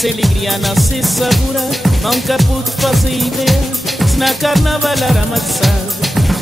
Nasce alegria, nasce sabura Mão caputo fazer ideia. Se na carnaval era amassado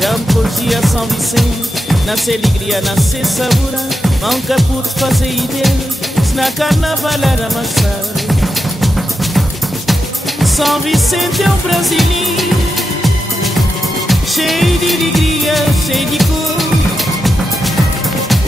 Já um dia São Vicente. Nasce alegria, nasce sabura Mão caputo fazer ideia. Se na carnaval era amassado São Vicente é um brasileiro Cheio de alegria, cheio de cor.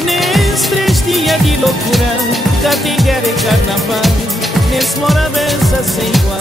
Nesses três dias de loucura Catinguera e carnaval Nesse morabeza sem igual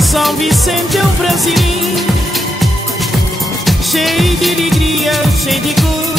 São Vicente é um Brasil Cheio de alegria, cheio de cor.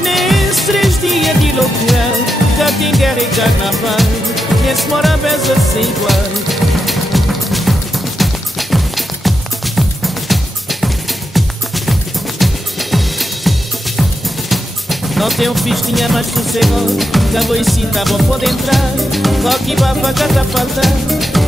Nesses três dias de loucura Catinguera e carnaval. Nesse morabeza sem igual Não tenho festinha mais sossego. Cabo e cita, vou poder entrar. Rock baba, cata faltar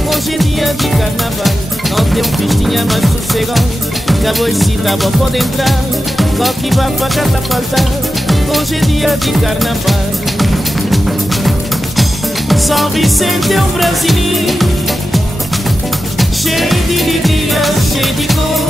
Hoje é dia de carnaval. Não tenho festinha mais sossego. Cabo e cita, vou poder entrar. Rock baba, cata faltar Hoje é dia de carnaval. São Vicente é um brasileiro. Cheio de alegria, cheio de cor.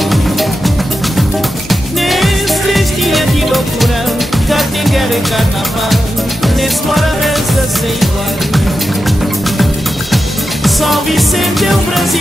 Nesses três dias de loucura Catingueira e carnaval Nesse mesa sem igual. São Vicente é o Brasil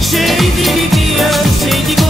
Cheio de alegria, cheio de gol.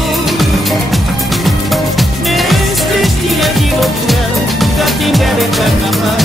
Nesse três de loucura Catingueira e carnaval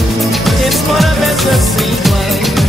Nesse mesa sem igual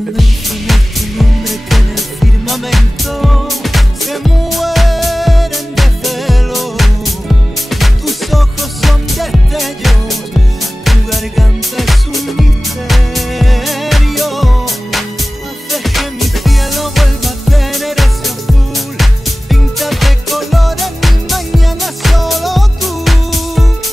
Move for.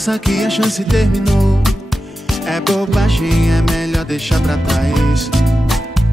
Essa que a chance terminou. É bobagem, é melhor deixar pra trás.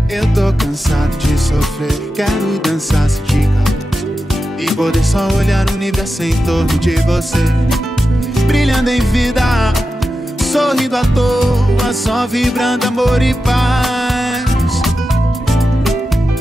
Eu tô cansado de sofrer, quero dançar se diga. E poder só olhar o universo em torno de você. Brilhando em vida, sorrindo à toa, só vibrando amor e paz.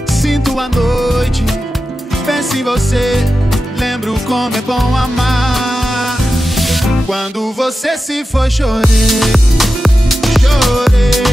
Sinto a noite, penso em você, lembro como é bom amar. Quando você se foi chorei, chorei.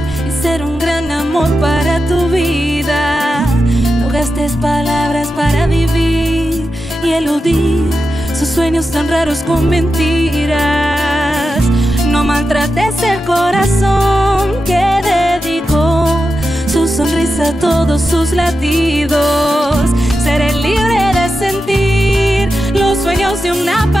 latidos. Seré libre de sentir los sueños de una paz.